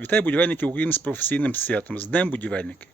Вітаю будівельників України з професійним святом, з Днем будівельників.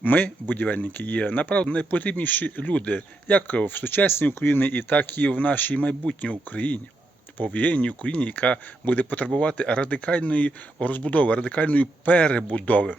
Ми, будівельники, є направду найпотрібніші люди, як в сучасній Україні, і так і в нашій майбутній Україні, повоєнній Україні, яка буде потребувати радикальної розбудови, радикальної перебудови,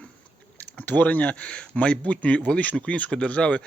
творення майбутньої величної української держави.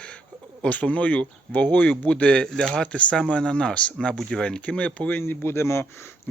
Основною вагою буде лягати саме на нас, на будівельників. Ми повинні будемо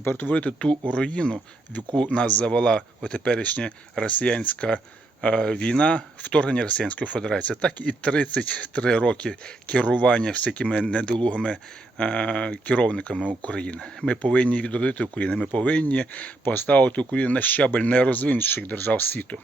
перетворити ту руїну, в яку нас завела отеперішня росіянська е, війна, вторгнення Російської Федерації, так і 33 роки керування всякими недолугими е, керівниками України. Ми повинні відродити Україну. Ми повинні поставити Україну на щабель найрозвинутіших держав світу.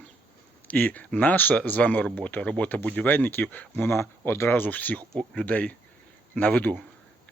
І наша з вами робота, робота будівельників, вона одразу всіх людей на виду.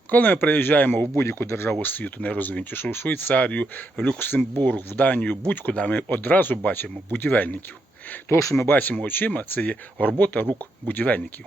Коли ми приїжджаємо в будь-яку державу світу, найрозвинутішу, в Швейцарію, в Люксембург, в Данію, будь-куди, ми одразу бачимо будівельників. Того, що ми бачимо очима, це є робота рук будівельників.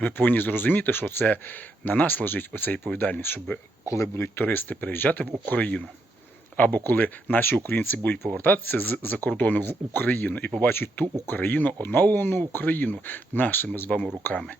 І ми повинні зрозуміти, що це на нас лежить оця відповідальність, щоб коли будуть туристи приїжджати в Україну, або коли наші українці будуть повертатися з за кордону в Україну і побачать ту Україну, оновлену Україну нашими з вами руками,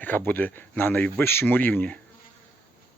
яка буде на найвищому рівні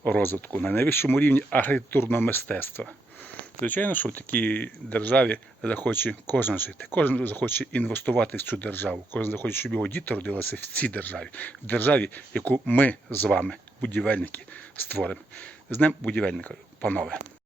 розвитку, на найвищому рівні архітектурного мистецтва. Звичайно, що в такій державі захоче кожен жити, кожен захоче інвестувати в цю державу, кожен захоче, щоб його діти родилися в цій державі, в державі, яку ми з вами, будівельники, створимо. З Днем будівельника, панове.